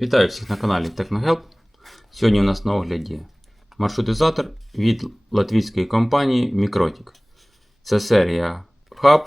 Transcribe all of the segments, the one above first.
Вітаю всіх на каналі TechnoHelp. Сьогодні у нас на огляді маршрутизатор від латвійської компанії Mikrotik. Це серія Hub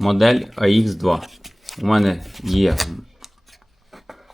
модель AX2. У мене є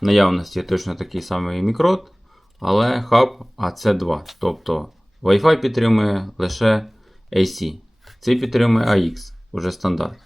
в наявності точно такий самий мікрот, але Hub AC2. Тобто Wi-Fi підтримує лише AC. Цей підтримує AX, уже стандарт.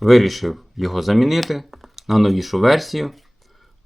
Вирішив його замінити на новішу версію.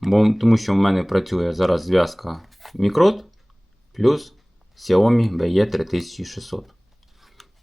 Бо, тому що в мене працює зараз зв'язка Microt плюс Xiaomi BE3600.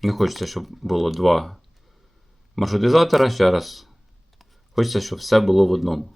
Не хочеться, щоб було два маршрутизатора. Ще раз. Хочеться, щоб все було в одному.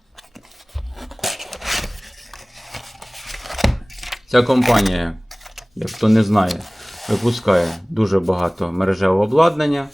Ця компанія, як хто не знає, випускає дуже багато мережевого обладнання.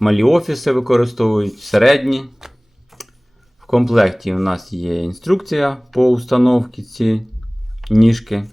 Малі офіси використовують середні. Комплекті у нас є інструкція по установці ці ніжки.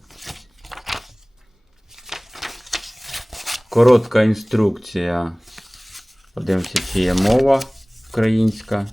Коротка інструкція. Подивимося, чи є мова українська.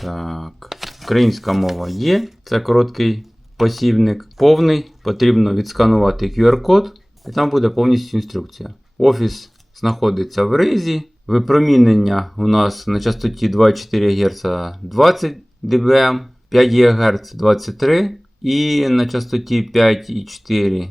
Так, українська мова є. Це короткий посібник. Повний. Потрібно відсканувати QR-код, і там буде повністю інструкція. Офіс знаходиться в ризі. Випромінення у нас на частоті 2,4 Гц 20 dBm, 5 ГГц 23 і на частоті 5,4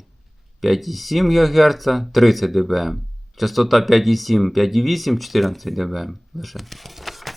5,7 ГГц 30 dBm. Частота 5,7, 5,8, 14 dBm лише.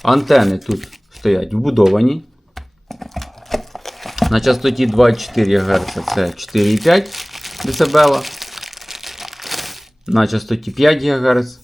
Антени тут стоять вбудовані. На частоті 2,4 Гц це 4,5 дБ. На частоті 5 ГГц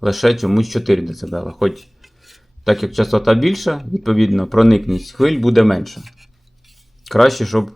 лише чомусь 4 дБ. Хоч так як частота більша, відповідно проникність хвиль буде менша. Краще, щоб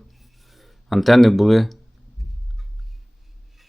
антени були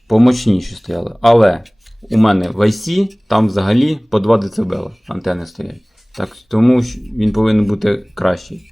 помощніші стояли. Але у мене в IC там взагалі по 2 дБ антени стоять. Так, Тому він повинен бути кращий.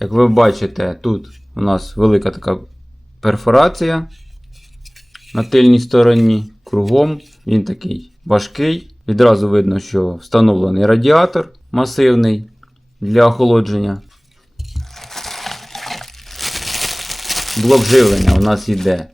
Як ви бачите, тут у нас велика така перфорація на тильній стороні, кругом. Він такий важкий. Відразу видно, що встановлений радіатор масивний для охолодження. Блок живлення у нас йде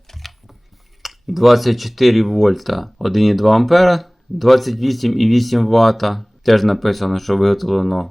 24 вольта 1,2 ампера, 28,8 Вт. Теж написано, що виготовлено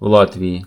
в Латвії.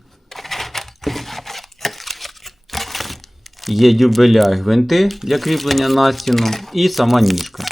Є дюбеля і гвинти для кріплення на стіну і сама ніжка.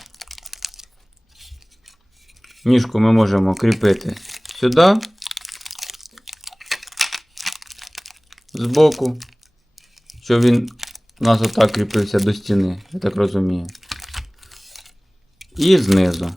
Ніжку ми можемо кріпити сюди, збоку, щоб він у нас отак кріпився до стіни, я так розумію. І знизу.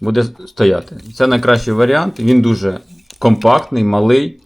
Буде стояти. Це найкращий варіант. Він дуже компактний, малий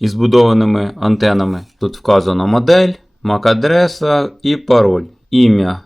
із збудованими антенами. Тут вказана модель, MAC-адреса і пароль. Ім'я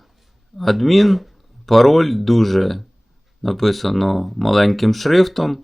адмін. Пароль дуже написано маленьким шрифтом.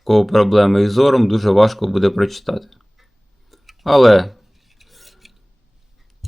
В кого проблеми із зором, дуже важко буде прочитати. Але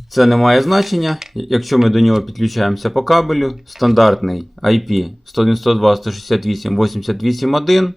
це не має значення. Якщо ми до нього підключаємося по кабелю, стандартний IP 192.168.88.1,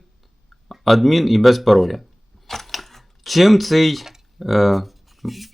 адмін і без пароля. Чим цей е,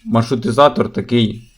маршрутизатор такий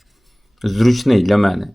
зручний для мене?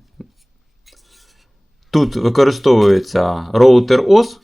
Тут використовується роутер OS,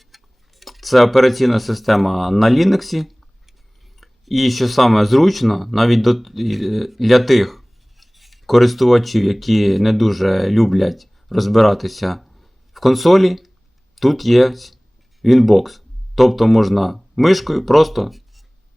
це операційна система на Linux. І що саме зручно, навіть до, для тих користувачів, які не дуже люблять розбиратися в консолі, тут є Winbox. Тобто можна мишкою просто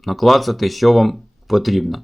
наклацати, що вам потрібно.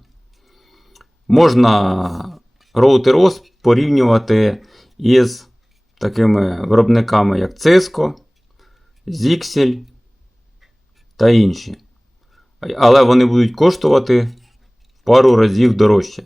Можна роутер OS порівнювати із такими виробниками, як Cisco, Zixel та інші. Але вони будуть коштувати пару разів дорожче.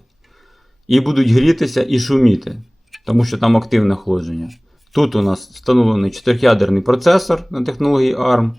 І будуть грітися і шуміти, тому що там активне охолодження. Тут у нас встановлений 4-ядерний процесор на технології ARM.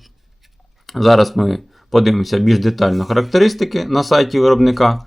Зараз ми подивимося більш детально характеристики на сайті виробника.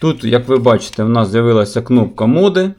Тут, як ви бачите, у нас з'явилася кнопка моди.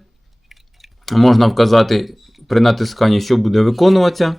Можна вказати при натисканні, що буде виконуватися.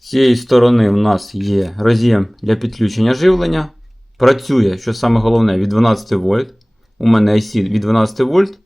З цієї сторони в нас є роз'єм для підключення живлення. Працює, що саме головне, від 12 вольт. У мене IC від 12 вольт.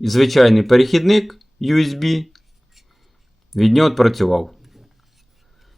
І звичайний перехідник USB. Від нього працював.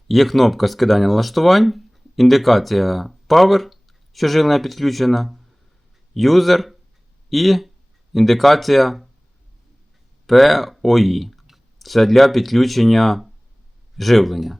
Є кнопка скидання налаштувань, індикація Power, що живлення підключена, User і індикація POI. Це для підключення живлення.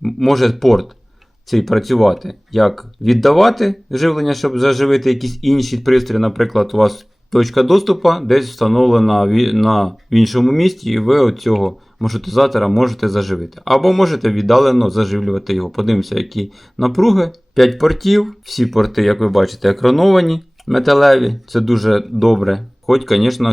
Може порт цей працювати як віддавати живлення, щоб заживити якісь інші пристрої. Наприклад, у вас точка доступу десь встановлена на в іншому місці, і ви цього маршрутизатора можете заживити. Або можете віддалено заживлювати його. Подивимося, які напруги. 5 портів. Всі порти, як ви бачите, екрановані, металеві. Це дуже добре. Хоч, звісно,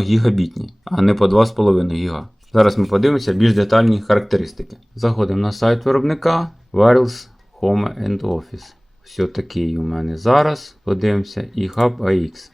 гігабітні, а не по 2,5 гіга. Зараз ми подивимося більш детальні характеристики. Заходимо на сайт виробника Wireless Home and Office. Все такий у мене зараз. Подивимося і Hub AX.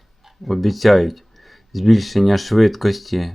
Обіцяють збільшення швидкості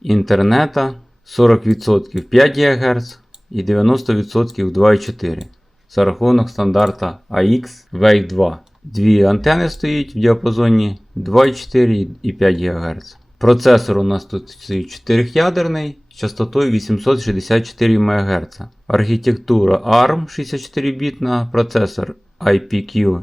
інтернета 40% 5 ГГц і 90% 2,4 за рахунок стандарта AX Wave 2. Дві антени стоїть в діапазоні 2,4 і 5 ГГц. Процесор у нас тут стоїть 4-ядерний з частотою 864 МГц. Архітектура ARM 64-бітна, процесор IPQ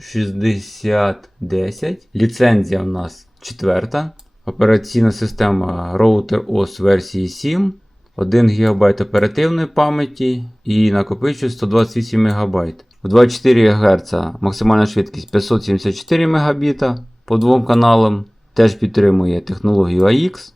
6010. Ліцензія у нас четверта. Операційна система Router OS версії 7. 1 ГБ оперативної пам'яті і накопичує 128 МБ. У 24 ГГц максимальна швидкість 574 Мбіт по двом каналам. Теж підтримує технологію AX.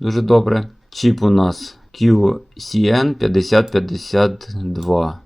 Дуже добре. Чіп у нас QCN 5052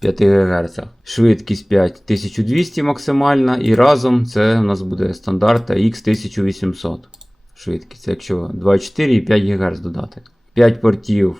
5 ГГц. Швидкість 5200 максимальна. І разом це у нас буде стандарт AX 1800. Швидкість, якщо 24 і 5 ГГц додати. 5 портів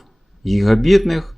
гігабітних.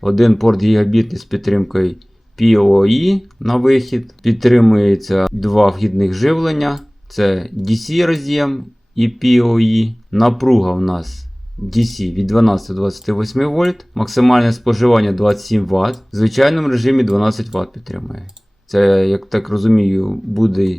Один порт гігабітний з підтримкою PoE на вихід. Підтримується два вхідних живлення. Це DC роз'єм і PoE. Напруга у нас DC від 12 до 28 вольт. Максимальне споживання 27 Вт. В звичайному режимі 12 Вт підтримує. Це, як так розумію, буде,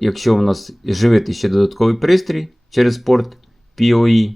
якщо у нас живити ще додатковий пристрій через порт PoE,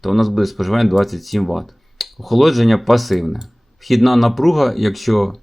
то у нас буде споживання 27 Вт. Охолодження пасивне. Вхідна напруга, якщо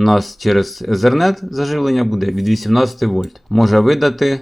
у нас через Ethernet заживлення буде від 18 вольт. Може видати,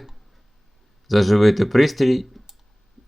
заживити пристрій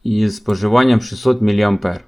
із споживанням 600 мА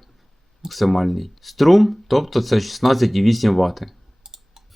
максимальний струм, тобто це 16,8 Вт.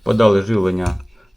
Подали живлення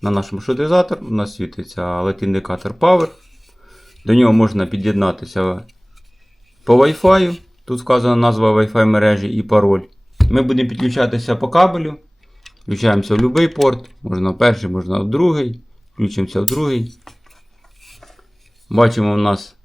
на наш маршрутизатор. У нас світиться LED-індикатор Power. До нього можна під'єднатися по Wi-Fi. Тут вказана назва Wi-Fi мережі і пароль. Ми будемо підключатися по кабелю. Включаємося в будь-який порт. Можна в перший, можна в другий. Включимося в другий. Бачимо, у нас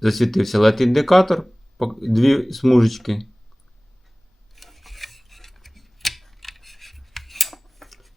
засвітився LED-індикатор. Дві смужечки.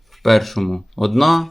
В першому одна.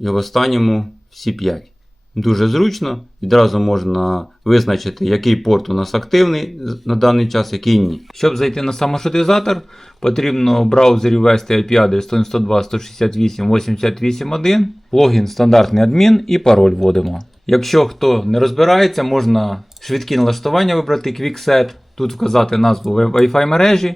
І в останньому всі 5. Дуже зручно. Відразу можна визначити, який порт у нас активний на даний час, який ні. Щоб зайти на сам маршрутизатор, потрібно в браузері ввести IP-адрес 192.168.88.1, логін стандартний адмін і пароль вводимо. Якщо хто не розбирається, можна швидкі налаштування вибрати QuickSet. Тут вказати назву Wi-Fi мережі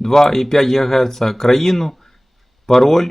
2,5 ГГц, країну, пароль.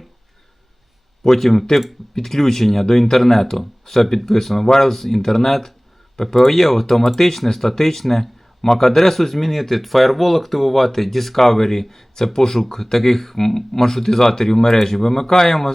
Потім тип підключення до інтернету. Все підписано. Wireless, інтернет, PPOE, автоматичне, статичне. MAC-адресу змінити, Firewall активувати, Discovery це пошук таких маршрутизаторів мережі вимикаємо.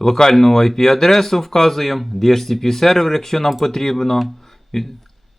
Локальну IP-адресу вказуємо, DHCP сервер, якщо нам потрібно.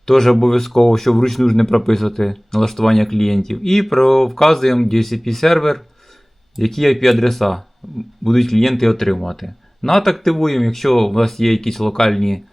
Теж обов'язково, щоб вручну ж не прописувати налаштування клієнтів. І вказуємо DHCP сервер, які IP-адреса будуть клієнти отримувати. NAT активуємо, якщо у вас є якісь локальні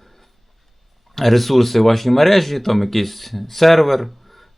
ресурси в вашій мережі, там якийсь сервер,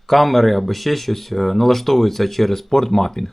камери або ще щось, е, налаштовується через порт мапінг.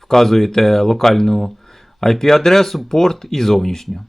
Вказуєте локальну IP-адресу, порт і зовнішню.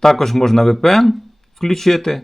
Також можна VPN включити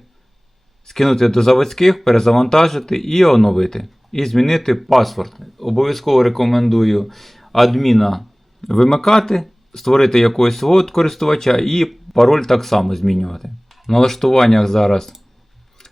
скинути до заводських, перезавантажити і оновити. І змінити паспорт. Обов'язково рекомендую адміна вимикати, створити якогось свого користувача і пароль так само змінювати. В налаштуваннях зараз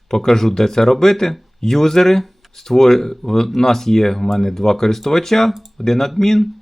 покажу, де це робити. Юзери. Створ... У нас є в мене два користувача, один адмін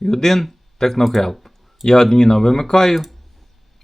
і один TechnoHelp. Я адміна вимикаю,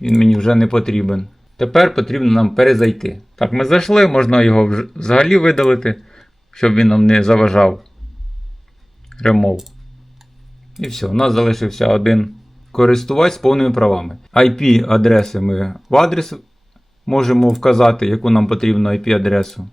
він мені вже не потрібен. Тепер потрібно нам перезайти. Так, ми зайшли, можна його взагалі видалити, щоб він нам не заважав. Remove. І все, у нас залишився один користувач з повними правами. IP-адреси ми в адрес можемо вказати, яку нам потрібно IP-адресу.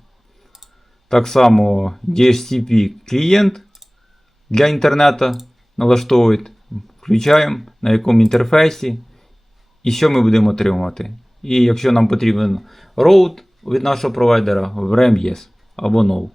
Так само DHCP клієнт для інтернету налаштовують. Включаємо на якому інтерфейсі. І що ми будемо отримувати. І якщо нам потрібен роут від нашого провайдера, в Yes або No.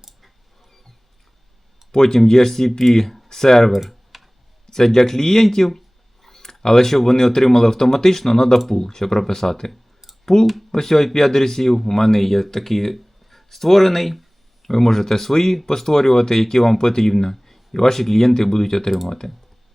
Потім DHCP сервер це для клієнтів. Але щоб вони отримали автоматично, треба пул, щоб прописати. Пул ось IP адресів. У мене є такий створений. Ви можете свої постворювати, які вам потрібно. І ваші клієнти будуть отримувати.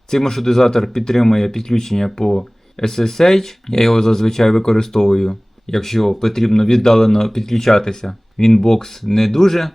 Цей маршрутизатор підтримує підключення по SSH. Я його зазвичай використовую. Якщо потрібно віддалено підключатися, Winbox не дуже.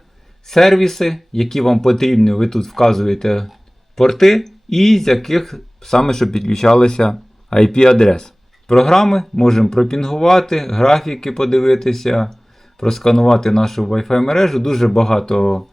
Сервіси, які вам потрібні, ви тут вказуєте порти, і з яких саме щоб підключалися IP-адрес. Програми можемо пропінгувати, графіки подивитися, просканувати нашу Wi-Fi мережу. Дуже багато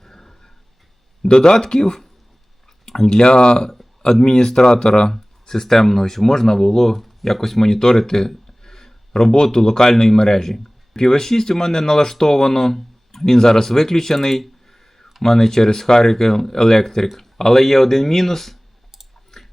додатків для адміністратора системного, щоб можна було якось моніторити роботу локальної мережі. PV6 у мене налаштовано, він зараз виключений. У мене через Hurricane Electric. Але є один мінус,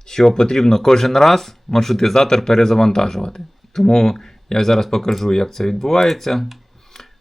що потрібно кожен раз маршрутизатор перезавантажувати. Тому я зараз покажу, як це відбувається.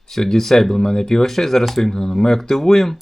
Все, Disable у мене PV6, зараз вимкнено. Ми активуємо.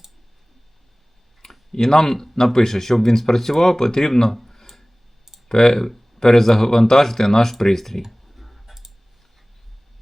І нам напише, щоб він спрацював, потрібно перезавантажити наш пристрій.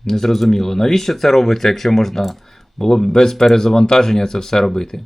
Незрозуміло, навіщо це робиться, якщо можна було б без перезавантаження це все робити.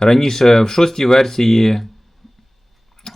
Раніше в шостій версії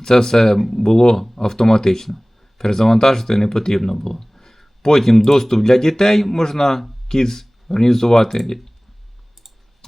це все було автоматично. Перезавантажити не потрібно було. Потім доступ для дітей можна Kids організувати.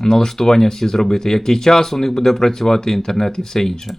Налаштування всі зробити, який час у них буде працювати інтернет і все інше.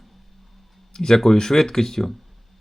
З якою швидкістю.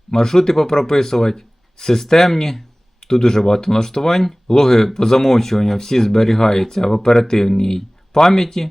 Маршрути попрописувати, системні. Тут дуже багато налаштувань. Логи по замовчуванню всі зберігаються в оперативній пам'яті,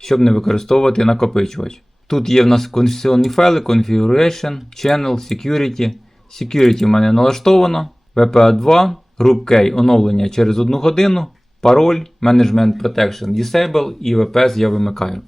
щоб не використовувати накопичувач. Тут є в нас конфігураційні файли, Configuration, Channel, Security. Security в мене налаштовано. VPA 2, Group Key оновлення через 1 годину. Пароль, Management Protection Disable і VPS я вимикаю.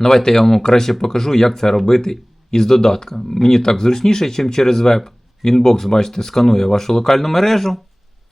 Давайте я вам краще покажу, як це робити із додатка. Мені так зручніше, ніж через веб. Winbox, бачите, сканує вашу локальну мережу,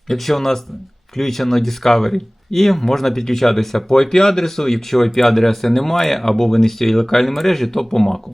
якщо у нас включено Discovery. І можна підключатися по IP-адресу. Якщо IP-адреси немає, або ви не з цієї локальної мережі, то по MAC.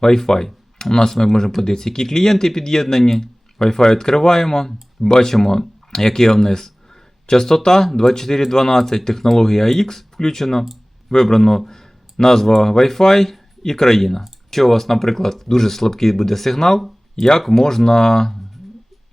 Wi-Fi. У нас ми можемо подивитися, які клієнти під'єднані. Wi-Fi відкриваємо. Бачимо, який у нас частота 2412, технологія AX включено. Вибрано назва Wi-Fi і країна. Якщо у вас, наприклад, дуже слабкий буде сигнал, як можна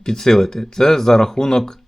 підсилити? Це за рахунок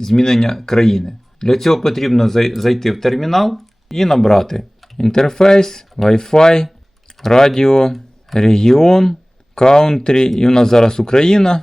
змінення країни. Для цього потрібно зайти в термінал і набрати інтерфейс, Wi-Fi, радіо, регіон, country. І у нас зараз Україна.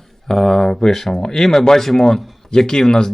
Пишемо. І ми бачимо, які в нас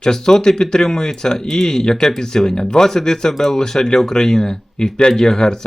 частоти підтримуються і яке підсилення. 20 дБ лише для України і в 5 ГГц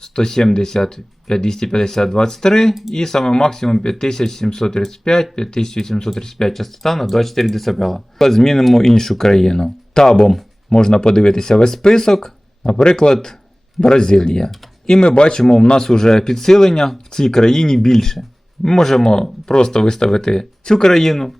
5170 5250 23 і саме максимум 5735 5735 частота на 24 дБ. Змінимо іншу країну. Табом можна подивитися весь список, наприклад, Бразилія. І ми бачимо, в нас вже підсилення в цій країні більше. Ми можемо просто виставити цю країну,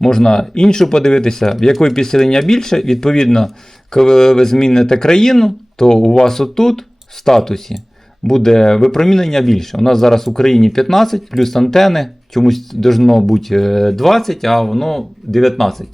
можна іншу подивитися, в якої підсилення більше. Відповідно, коли ви зміните країну, то у вас отут в статусі буде випромінення більше. У нас зараз в Україні 15 плюс антени, чомусь должно бути е, 20, а воно 19.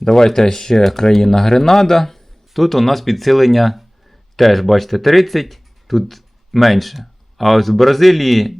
Давайте ще країна Гренада. Тут у нас підсилення теж, бачите, 30, тут менше. А ось в Бразилії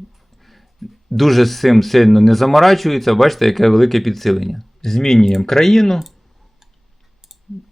дуже з цим сильно не заморачуються, бачите, яке велике підсилення. Змінюємо країну.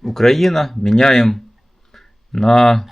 Україна міняємо на,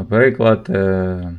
наприклад, е,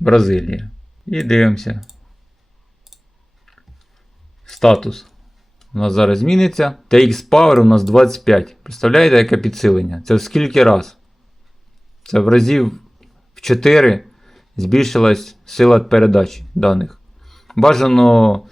Бразилія. І дивимося. Статус. У нас зараз зміниться. TX Power у нас 25. Представляєте, яке підсилення? Це в скільки раз? Це в разів в 4 збільшилась сила передачі даних. Бажано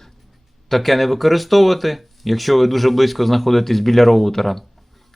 таке не використовувати, якщо ви дуже близько знаходитесь біля роутера.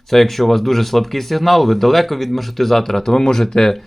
Це якщо у вас дуже слабкий сигнал, ви далеко від маршрутизатора, то ви можете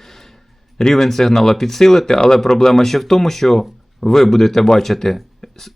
рівень сигнала підсилити, але проблема ще в тому, що ви будете бачити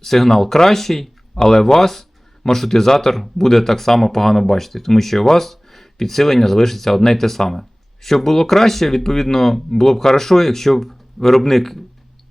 сигнал кращий, але вас маршрутизатор буде так само погано бачити, тому що у вас підсилення залишиться одне й те саме. Щоб було краще, відповідно, було б хорошо, якщо б виробник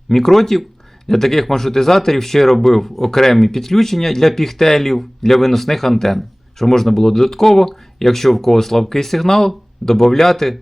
мікротів для таких маршрутизаторів ще робив окремі підключення для піхтелів, для виносних антенн, що можна було додатково, якщо в когось слабкий сигнал, додати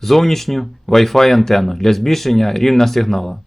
зовнішню Wi-Fi антенну для збільшення рівня сигнала.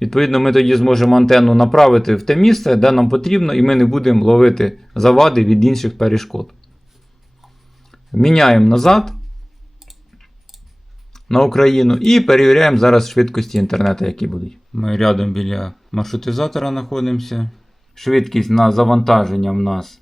Відповідно, ми тоді зможемо антенну направити в те місце, де нам потрібно, і ми не будемо ловити завади від інших перешкод. Міняємо назад на Україну і перевіряємо зараз швидкості інтернету, які будуть. Ми рядом біля маршрутизатора знаходимося. Швидкість на завантаження в нас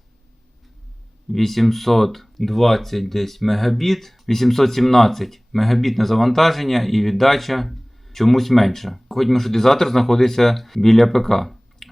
820 десь мегабіт, 817 мегабіт на завантаження і віддача чомусь менша. Хоч маршрутизатор знаходиться біля ПК.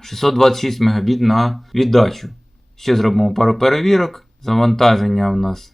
626 мегабіт на віддачу. Ще зробимо пару перевірок. Завантаження у нас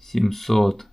700.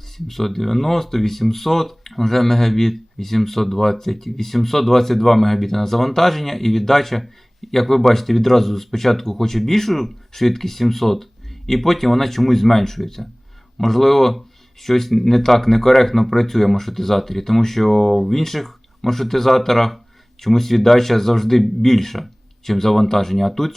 790, 800 вже мегабіт, 820, 822 мегабіти на завантаження і віддача. Як ви бачите, відразу спочатку хоче більшу швидкість 700, і потім вона чомусь зменшується. Можливо, щось не так некоректно працює в маршрутизаторі, тому що в інших маршрутизаторах чомусь віддача завжди більша, ніж завантаження, а тут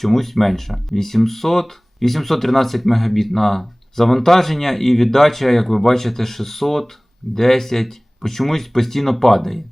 чомусь менша. 800, 813 мегабіт на завантаження і віддача, як ви бачите, 610. По чомусь постійно падає.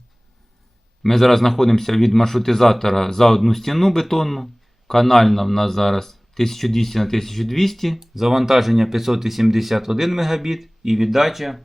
Ми зараз знаходимося від маршрутизатора за одну стіну бетонну. Канальна в нас зараз 1200 на 1200. Завантаження 581 Мбіт і віддача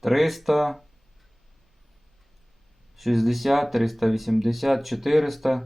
300. 60, 380, 400,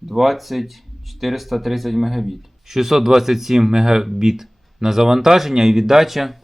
20, 430 Мбіт. 627 Мбіт на завантаження і віддача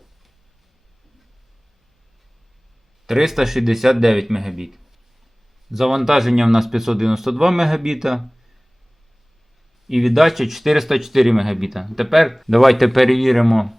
369 Мбіт. Завантаження в нас 592 Мбіта. І віддача 404 Мбіта. Тепер давайте перевіримо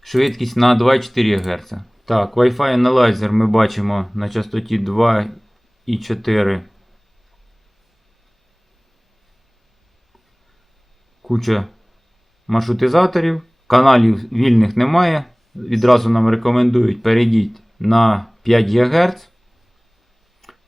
швидкість на 2,4 Гц. Так, Wi-Fi Analyzer ми бачимо на частоті 2,4 куча маршрутизаторів. Каналів вільних немає. Відразу нам рекомендують перейдіть на 5 ГГц.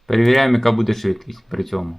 Перевіряємо, яка буде швидкість при цьому.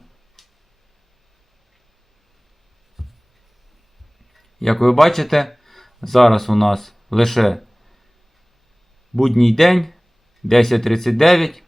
Як ви бачите, зараз у нас лише будній день 10.39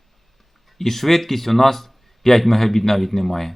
і швидкість у нас 5 Мбіт навіть немає.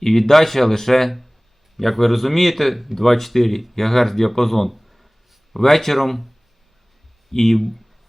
І віддача лише як ви розумієте, 2,4 ГГц діапазон вечором і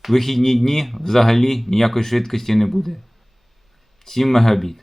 вихідні дні взагалі ніякої швидкості не буде. 7 Мбіт.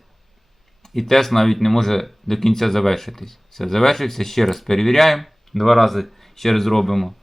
І тест навіть не може до кінця завершитись. Все, завершився, ще раз перевіряємо. Два рази ще раз робимо,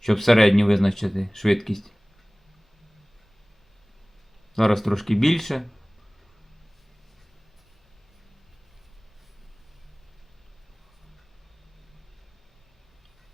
щоб середню визначити швидкість. Зараз трошки більше.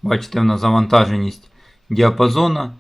Бачите, в нас завантаженість діапазона.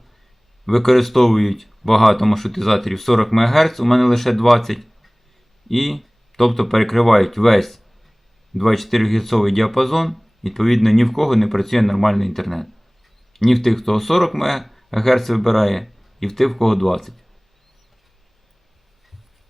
Використовують багато маршрутизаторів 40 МГц, у мене лише 20. І, тобто перекривають весь 24 Гц діапазон. Відповідно, ні в кого не працює нормальний інтернет. Ні в тих, хто 40 МГц вибирає, і в тих, в кого 20.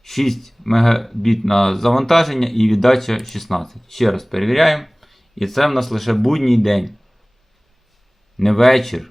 6 Мбіт на завантаження і віддача 16. Ще раз перевіряємо. І це в нас лише будній день. Не вечір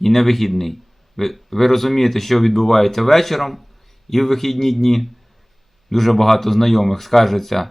і не вихідний. Ви, ви розумієте, що відбувається вечором і в вихідні дні. Дуже багато знайомих скаржаться,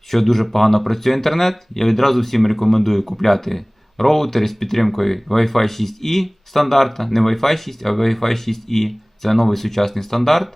що дуже погано працює інтернет. Я відразу всім рекомендую купляти роутери з підтримкою Wi-Fi 6E стандарта, не Wi-Fi 6, а Wi-Fi 6E. Це новий сучасний стандарт.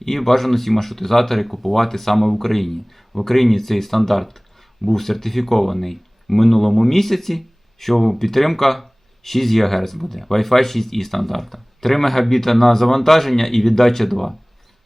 І бажано ці маршрутизатори купувати саме в Україні. В Україні цей стандарт був сертифікований в минулому місяці, що підтримка 6 ГГц буде, Wi-Fi 6E стандарта. 3 Мбіт на завантаження і віддача 2.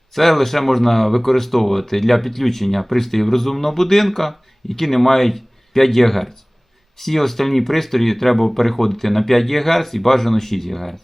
Це лише можна використовувати для підключення пристроїв розумного будинка, які не мають 5 ГГц. Всі остальні пристрої треба переходити на 5 ГГц і бажано 6 ГГц.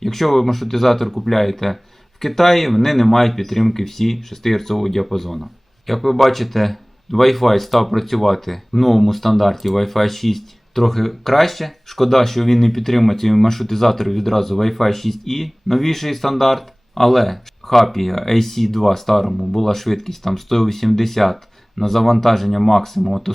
Якщо ви маршрутизатор купляєте в Китаї, вони не мають підтримки всі 6 Гц діапазону. Як ви бачите, Wi-Fi став працювати в новому стандарті Wi-Fi 6 трохи краще. Шкода, що він не підтримує цей маршрутизатор відразу Wi-Fi 6E, новіший стандарт. Але хапі AC2 старому була швидкість там 180 на завантаження максимум то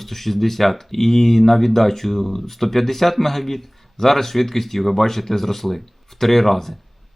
160 і на віддачу 150 Мбіт. Зараз швидкості, ви бачите, зросли в 3 рази.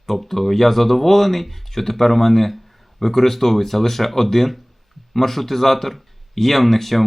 Тобто я задоволений, що тепер у мене використовується лише один маршрутизатор. Є в них ще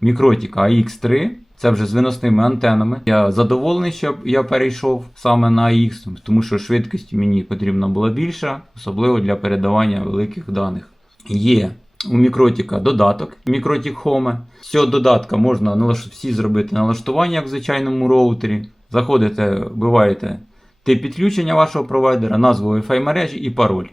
мікротіка AX3, це вже з виносними антенами. Я задоволений, що я перейшов саме на AX, тому що швидкість мені потрібна була більша, особливо для передавання великих даних. Є у мікротіка додаток Мікротік Home. З цього додатка можна всі зробити налаштування, як в звичайному роутері. Заходите, вбиваєте тип підключення вашого провайдера, назву Wi-Fi мережі і пароль.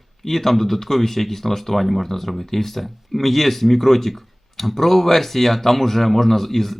І там додаткові ще якісь налаштування можна зробити. І все. Є Мікротік Pro версія, там уже можна із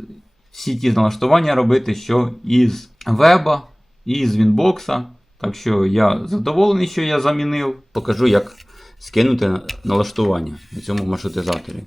всі ті налаштування робити, що із веба, з Winbox. Так що я задоволений, що я замінив. Покажу, як скинути налаштування на цьому маршрутизаторі.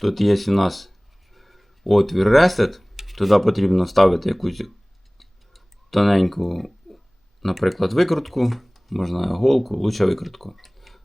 Тут є у нас отвір Reset. Туди потрібно ставити якусь тоненьку, наприклад, викрутку, можна голку, лучше викрутку.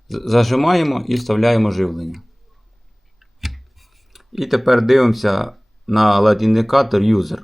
Зажимаємо і вставляємо живлення. І тепер дивимося на LED-індикатор User.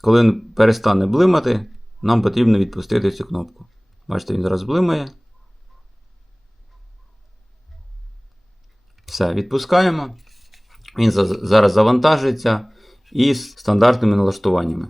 Коли він перестане блимати, нам потрібно відпустити цю кнопку. Бачите, він зараз блимає. Все, відпускаємо. Він зараз завантажується із стандартними налаштуваннями.